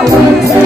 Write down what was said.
I want to